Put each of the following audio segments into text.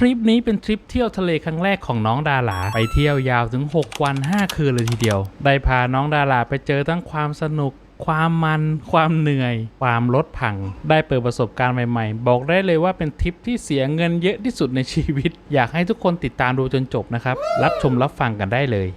ทริปนี้เป็นทริปเที่ยวทะเลครั้งแรกของน้องดาราไปเที่ยวยาวถึง 6 วัน 5 คืนเลยทีเดียว ได้พาน้องดาราไปเจอทั้งความสนุกความมันความเหนื่อย ความลดผัง ได้เปิดประสบการณ์ใหม่ๆ บอกได้เลยว่าเป็นทริปที่เสียเงินเยอะที่สุดในชีวิต อยากให้ทุกคนติดตามดูจนจบนะครับ รับชมรับฟังกันได้เลย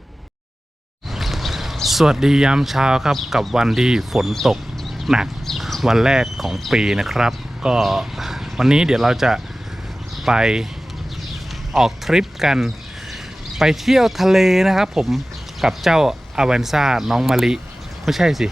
สวัสดียามเช้าครับกับวันที่ฝนตกหนักวันแรกของปีนะครับ ก็วันนี้เดี๋ยวเราจะไป ออกทริปกัน ไปเที่ยวทะเลนะครับผมกับเจ้าอเวนซ่าน้องมะลิ ไม่ใช่สิ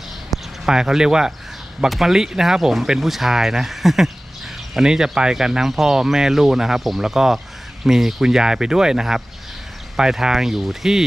ปายเขาเรียกว่าบักมะลินะครับผมเป็นผู้ชายนะ วันนี้จะไปกันทั้งพ่อแม่ลูกนะครับผมแล้วก็มีคุณยายไปด้วยนะครับ ปลายทางอยู่ที่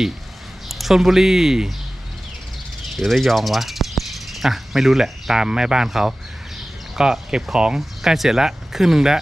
ชนบุรีหรือระยองวะอะไม่รู้แหละตามแม่บ้านเขา ก็เก็บของใกล้เสร็จละครึ่งหนึ่งแล้ว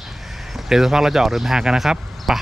เดี๋ยวสักพักเราจะออกเดินทางกันนะครับไป่ะ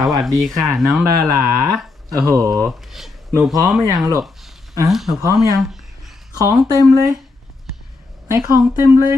สวัสดีค่ะ น้องดารา โอ้โห หนูพร้อมไหมยังลูกอะหนูพร้อมยัง ของเต็มเลยไหนของเต็มเลย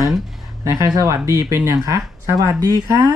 นั้นไหนใครสวัสดีเป็นยังคะ สวัสดีค่ะ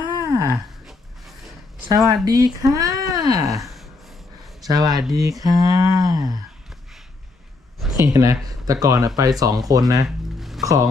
สวัสดีค่ะ สวัสดีค่ะนี่นะแต่ก่อนอะไปสองคนนะ ของ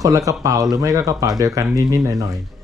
คนละกระเป๋าหรือไม่ก็กระเป๋าเดียวกันนิดๆหน่อยๆ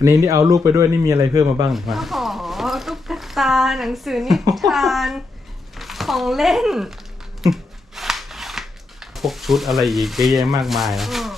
อันนี้ที่เอาลูกไปด้วยนี่มีอะไรเพิ่มมาบ้างหรือเปล่าโอ้โหตุ๊กตาหนังสือนิทาน ของเล่นพวกชุดอะไรอีกเยอะแยะมากมายนะอืม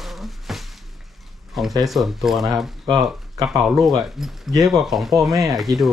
ของใช้ส่วนตัวนะครับ ก็กระเป๋าลูกอะ่ะ เยอะกว่าของพ่อแม่อะคิดดู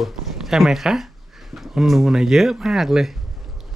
ใช่ไหมคะของหนูนะเยอะมากเลย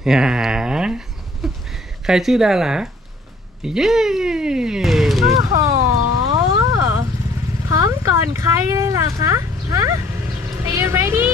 หาใครชื่อดาราเย้ โอ้โหพร้ อมก่อนใครเลยล่ะคะฮะ Are you ready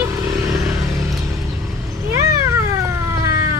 yeah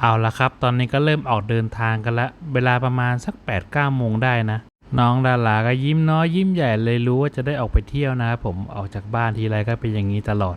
เอาละครับ ตอนนี้ก็เริ่มออกเดินทางกันละ เวลาประมาณสัก8ปดเก้าโมงได้นะ น้องดาราก็ยิ้มน้อยยิ้มใหญ่เลยรู้ว่าจะได้ออกไปเที่ยวนะครับผม ออกจากบ้านทีไรก็เป็นอย่างนี้ตลอด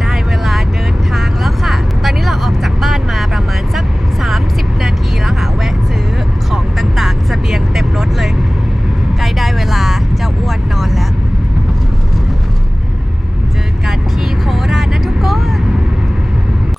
ได้เวลาเดินทางแล้วค่ะ ตอนนี้เราออกจากบ้านมาประมาณสัก 30 นาทีแล้วค่ะ แวะซื้อของต่างๆเสบียงเต็มรถเลย ใกล้ได้เวลาเจ้าอ้วนนอนแล้ว เจอกันที่โคราชนะทุกคน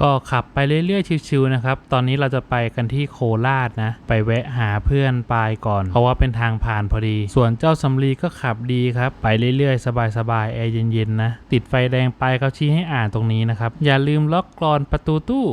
ก็ขับไปเรื่อยๆ ชิวๆนะครับ ตอนนี้เราจะไปกันที่โคราชนะ ไปแวะหาเพื่อนปายก่อน เพราะว่าเป็นทางผ่านพอดี ส่วนเจ้าสำลีก็ขับดีครับ ไปเรื่อยๆ สบายๆ แอร์เย็นๆนะ ติดไฟแดงไปเขาชี้ให้อ่านตรงนี้นะครับ อย่าลืมล็อกกรอนประตูตู้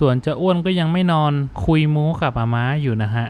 ส่วนเจะอ้วนก็ยังไม่นอน คุยมูกับอาม้าอยู่นะฮะ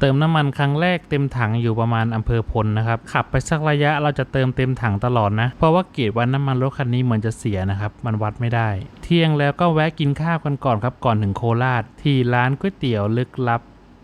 เติมน้ำมันครั้งแรกเต็มถังอยู่ประมาณอำเภอพลนะครับขับไปสักระยะเราจะเติมเต็มถังตลอดนะ เพราะว่าเกรดวันน้ำมันรถคันนี้เหมือนจะเสียนะครับมันวัดไม่ได้ เที่ยงแล้วก็แวะกินข้าวกันก่อนครับก่อนถึงโคราช ที่ร้านก๋วยเตี๋ยวลึกลับ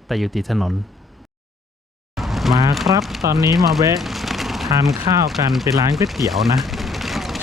แต่อยู่ติดถนน มาครับตอนนี้มาแวะทานข้าวกันเป็นร้านก๋วยเตี๋ยวนะ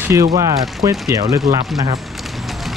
ชื่อว่าก๋วยเตี๋ยวลึกลับนะครับ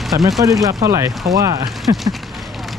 แต่ไม่ค่อยลึกลับเท่าไหร่เพราะว่า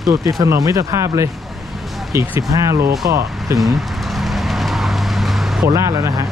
อยู่ติดถนนมิตรภาพเลย อีก 15 โลก็ถึงโคราชแล้วนะฮะ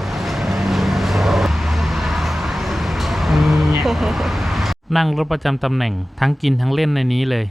เนี่ยนั่งรถประจำตำแหน่งทั้งกินทั้งเล่นในนี้เลย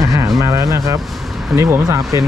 อาหารมาแล้วนะครับ อันนี้ผมสั่งเป็น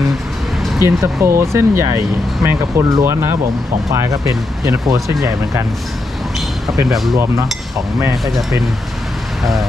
เย็นตาโฟเส้นใหญ่ แมงกะพรุนล้วนนะครับผมของปลายก็เป็นเย็นตาโฟเส้นใหญ่เหมือนกัน ก็เป็นแบบรวมเนาะของแม่ก็จะเป็นเอ่อ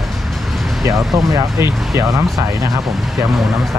เตี๋ยวต้มยำเอ้ยเตี๋ยวน้ำใสนะครับผมเตี๋ยวหมูน้ำใส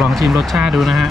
ลองชิมรสชาติดูนะฮะ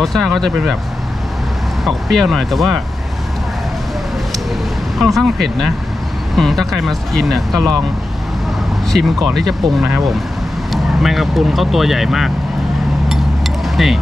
รสชาติเขาจะเป็นแบบออกเปรี้ยวหน่อย แต่ว่า ค่อนข้างเผ็ดนะถ้าใครมากินเนี่ยก็ลองชิมก่อนที่จะปรุงนะครับผม แมงกะพรุนเขาตัวใหญ่มาก นี่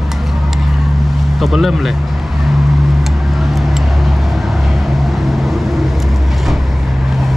ตัวเบอเริ่มเลย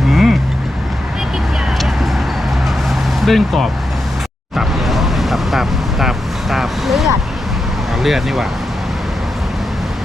อืม ไม่กินยาอะ เด้งกรอบ ตับ ตับ ตับ ตับ ตับ เลือดเอาเลือดนี่หว่า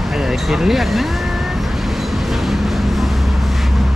ถ้าอยากจะกินเลือดนะ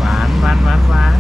หวานหวานหวานหวาน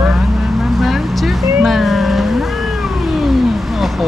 หวานหวานหวานหวานจึ๊กมาโอ้โห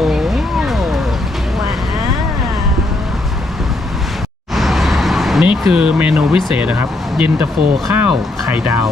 ว้าวนี่คือเมนูพิเศษนะครับ เย็นตาโฟข้าวไข่ดาว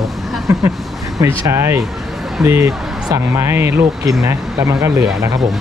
ไม่ใช่ ดีสั่งมาให้ลูกกินนะ แล้วมันก็เหลือนะครับผม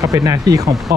ก็เป็นหน้าที่ของพ่อ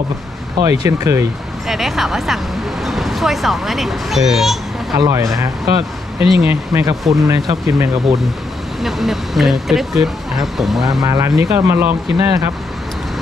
พ่ออีกเช่นเคย แต่ได้ข่าวว่าสั่งถ้วยสองแล้วเนี่ยเอออร่อยนะฮะก็ไอ้นี่ไงแมงกะพรุนนะชอบกินแมงกะพรุนหนึบหนึบเออกกึรึดบกึดนะครับ ผมว่ามาร้านนี้ก็มาลองกินได้นะครับ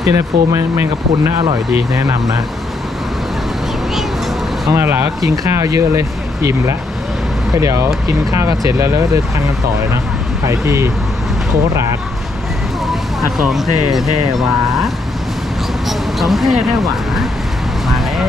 เย็นตาโฟแมงแมงกะพรุนนะอร่อยดีแนะนำนะน้องนาหลาก็กินข้าวเยอะเลยอิ่มแล้วก็เดี๋ยวกินข้าวกันเสร็จแล้วแล้วก็เดินทางกันต่อเลยนะไปที่ โคราชอะของเท่เท่หวาของเท่เท่หวา มาแล้ว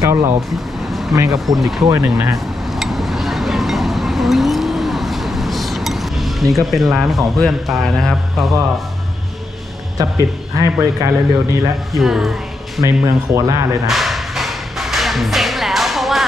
เกาเหลาแมงกะพรุนอีกถ้วยหนึ่งนะฮะอุ๊ยนี่ก็เป็นร้านของเพื่อนปานะครับเขาก็จะปิดให้บริการเร็วๆนี้และอยู่ในเมืองโคราชเลยนะเตรียมเซ็งแล้วเพราะว่า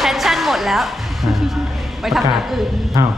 แพชชั่นหมดแล้วอ่า ไปทำอย่างอื่นอ้าว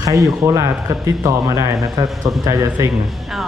ใครอยู่โคราชก็ติดต่อมาได้นะ ถ้าสนใจจะซิ่ง อ๋อ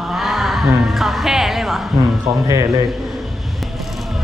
อืมของแท้เลยเหรออืมของแท้เลย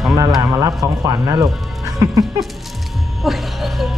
ของนารามารับของขวัญนะลูก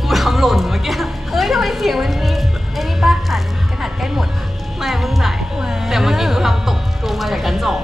กูทำหล่นเมื่อกี้ เอ้ยทำไมเสียงวันนี้ไอ้นี่ป้าขันกระถานใกล้หมด ไม่มึงไหน ว้าว แต่เมื่อกี้กูทำตกลงมาจากชั้นสอง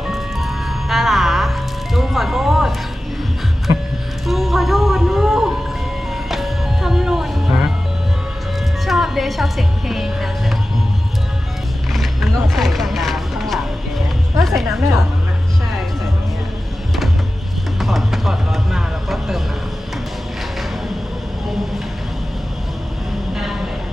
ดาหลาลูกขอโทษ ลูกขอโทษลูก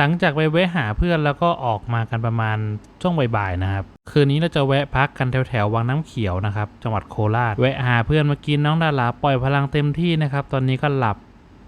หลังจากไปแวะหาเพื่อนแล้วก็ออกมากันประมาณช่วงบ่ายๆนะครับ คืนนี้เราจะแวะพักกันแถวๆวังน้ำเขียวนะครับ จังหวัดโคราช แวะหาเพื่อนมากินน้องดาราปล่อยพลังเต็มที่นะครับ ตอนนี้ก็หลับ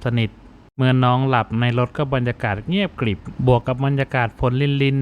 สนิท เมื่อน้องหลับในรถก็บรรยากาศเงียบกริบ บวกกับบรรยากาศฝนลินลิน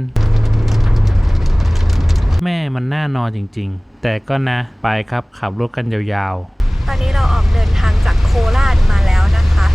ๆแม่มันน่านอนจริง ๆ แต่ก็นะไปครับขับรถกันยาวๆ ตอนนี้เราออกเดินทางจากโคราชมาแล้วนะคะ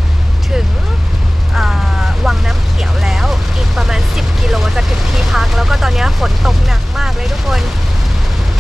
ถึงเอ่อวังน้ำเขียวแล้ว อีกประมาณ 10 กิโลจะถึงที่พัก แล้วก็ตอ นนี้ฝนตกหนักมากเลยทุกคน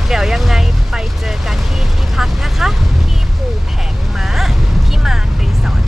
เดี๋ยวยังไงไปเจอกันที่ที่พักนะคะ ที่ภูแผงม้าที่มานรีสอร์ท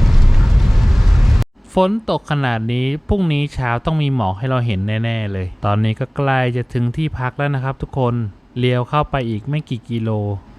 ฝนตกขนาดนี้พรุ่งนี้เช้าต้องมีหมอกให้เราเห็นแน่ๆเลย ตอนนี้ก็ใกล้จะถึงที่พักแล้วนะครับทุกคนเลี้ยวเข้าไปอีกไม่กี่กิโล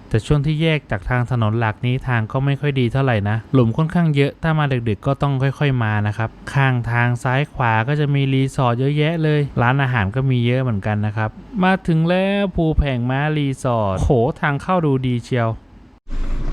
แต่ช่วงที่แยกจากทางถนนหลักนี้ทางก็ไม่ค่อยดีเท่าไหร่นะ หลุมค่อนข้างเยอะ ถ้ามาดึกๆก็ต้องค่อย ๆมานะครับ ข้างทางซ้ายขวาก็จะมีรีสอร์ทเยอะแยะเลย ร้านอาหารก็มีเยอะเหมือนกันนะครับ มาถึงแล้วภูแผงม้ารีสอร์ทโหทางเข้าดูดีเชียว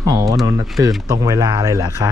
โอ้หนูน่ะตื่นตรงเวลาเลยเหรอคะ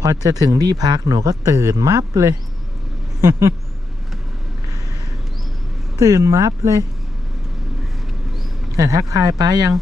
พอจะถึงที่พักหนูก็ตื่นมับเลย ตื่นมับเลย แต่ทักทายป้ายัง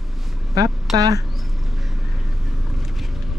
ป้าป้า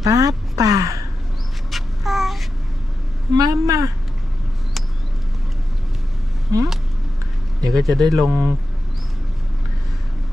ป้าป้ามามาหืมเดี๋ยวก็จะได้ลง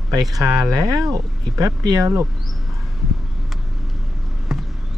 ไปคาแล้ว อีกแป๊บเดียวลูก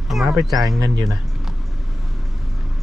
เอามาไปจ่ายเงินอยู่นะ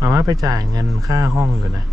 มาม่าไปจ่ายเงินค่าห้องอยู่นะ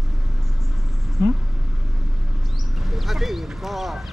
ถ้าที่อื่นก็เอ่อไ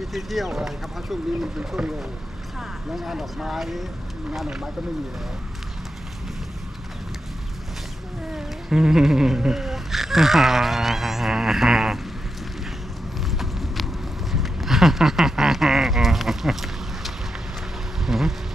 ม่มีที่เที่ยวอะไรครับเพราะช่วงนี้มันเป็นช่วงโลค่ะแล้วงานดอกไม้ งานดอกไม้ก็ไม่มีแล้ว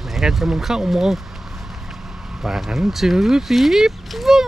ไหนกันจะมุมเข้าอุโมงค์หวานจืดรีบวุ้ม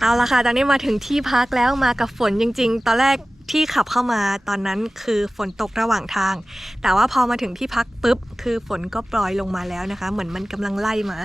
เอาละค่ะ ตอนนี้มาถึงที่พักแล้วมากับฝนจริง ๆ ตอนแรก ที่ขับเข้ามาตอนนั้นคือฝนตกระหว่างทาง แต่ว่าพอมาถึงที่พักปุ๊บ คือฝนก็ปล่อยลงมาแล้วนะคะ เหมือนมันกำลังไล่มา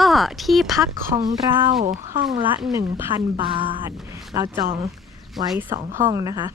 ก็ที่พักของเราห้องละ 1,000 บาท เราจองไว้ 2 ห้องนะคะ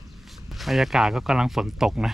บรรยากาศก็กำลังฝนตกนะ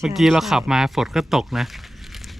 เมื่อกี้เราขับมาฝนก็ตกนะ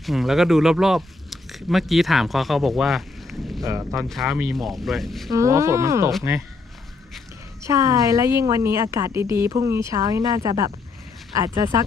อืมแล้วก็ดูรอบๆ เมื่อกี้ถามเขาเขาบอกว่า เอ่อตอนเช้ามีหมอกด้วย เพราะว่าฝนมันตกไง ใช่แล้วยิ่งวันนี้อากาศดีๆพรุ่งนี้เช้านี่น่าจะแบบอาจจะสัก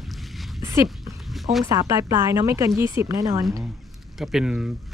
10องศาปลายๆเนาะไม่เกิน 20 แน่นอนอืมก็เป็น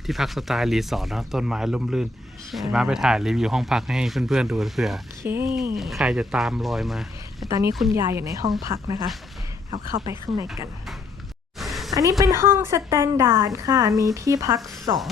ที่พักสไตล์รีสอร์ทเนอะต้นไม้ร่มรื่นใช่เดี๋ยวมาไปถ่ายรีวิวห้องพักให้เพื่อนๆดูเผื่อโอเคใครจะตามรอยมา แต่ตอนนี้คุณยายอยู่ในห้องพักนะคะเราเข้าไปข้างในกัน อันนี้เป็นห้องสแตนดาร์ดค่ะ มีที่พักสอง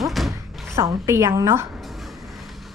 สองเตียงเนาะ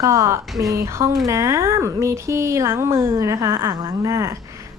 ก็มีห้องน้ำมีที่ล้างมือนะคะ อ่างล้างหน้า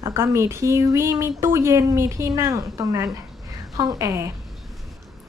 แล้วก็มีทีวีมีตู้เย็นมีที่นั่งตรงนั้น ห้องแอร์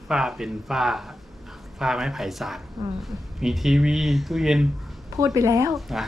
ฝ้าเป็นฝ้าฝ้าไม้ไผ่สักอืมมีทีวีตู้เย็นพูดไปแล้ว อะ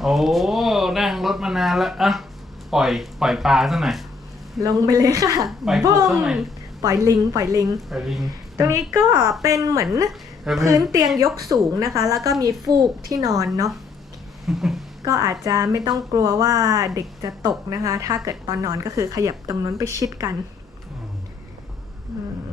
โอ้นั่งรถมานานแล้วอะปล่อย ปล่อยปลาซะหน่อย ลงไปเลยค่ะปล่อยกบบึ้ซะมหน่อย ปล่อยลิง ปล่อยลิง ปล่อยลิงตรงนี้ก็เป็นเหมือน พื้นเตียงยกสูงนะคะ แล้วก็มีฟูกที่นอนเนาะก็อาจจะไม่ต้องกลัวว่าเด็กจะตกนะคะ ถ้าเกิดตอนนอนก็คือขยับตรงนั้นไปชิดกันอืม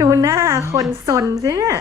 ดูหน้าคนสนสิเนี่ย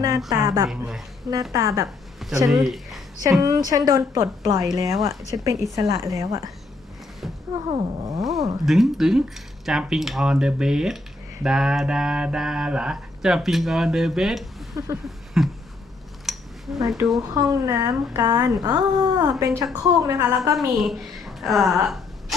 หน้าตาแบบ หน้าตาแบบจะฉันรีฉัน ฉันโดนปลดปล่อยแล้วอะ่ะ ฉันเป็นอิสระแล้วอะ่ะ โอ้โห ดึงดึง jumping on the bed ดาดาดาหละ jumping on the bed มาดูห้องน้ำกันอ๋อเป็นชักโครกนะคะ แล้วก็มี เอ่อ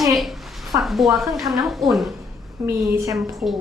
นี่ฝักบัวเครื่องทำน้ำอุ่น มีแชมพู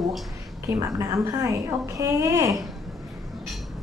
ครีมอาบน้ำให้ โอเค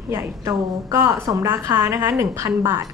ใหญ่โตก็สมราคานะคะ 1,000 บาท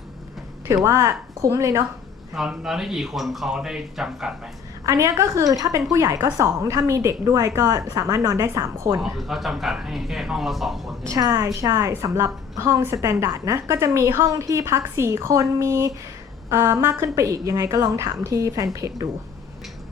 ถือว่าคุ้มเลยเนาะ นอนนอนได้กี่คนเขาได้จำกัดไหม อันเนี้ยก็คือถ้าเป็นผู้ใหญ่ก็ 2 ถ้ามีเด็กด้วยก็สามารถนอนได้ 3 คน อ๋อคือเขาจำกัดให้แค่ห้องละสองคนใช่ไหมใช่ใช่สำหรับห้องสแตนดาร์ดนะ ก็จะมีห้องที่พัก 4 คนมีเอ่อมากขึ้นไปอีกยังไงก็ลองถามที่แฟนเพจดู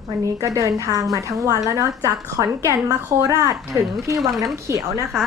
วันนี้ก็เดินทางมาทั้งวันแล้วเนาะจากขอนแก่นมาโคราชถึงที่วังน้ำเขียวนะคะ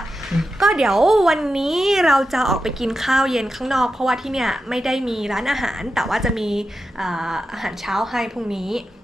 ก็เดี๋ยววันนี้เราจะออกไปกินข้าวเย็นข้างนอก เพราะว่าที่เนี่ยไม่ได้มีร้านอาหารแต่ว่าจะมีเอ่ออาหารเช้าให้พรุ่งนี้เดี๋ยว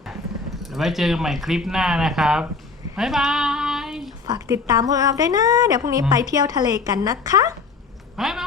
ไว้เจอกันใหม่คลิปหน้านะครับ บ๊ายบาย ฝากติดตามพวกเราด้วยนะ เดี๋ยวพรุ่งนี้ไปเที่ยวทะเลกันนะคะ บ๊ายบ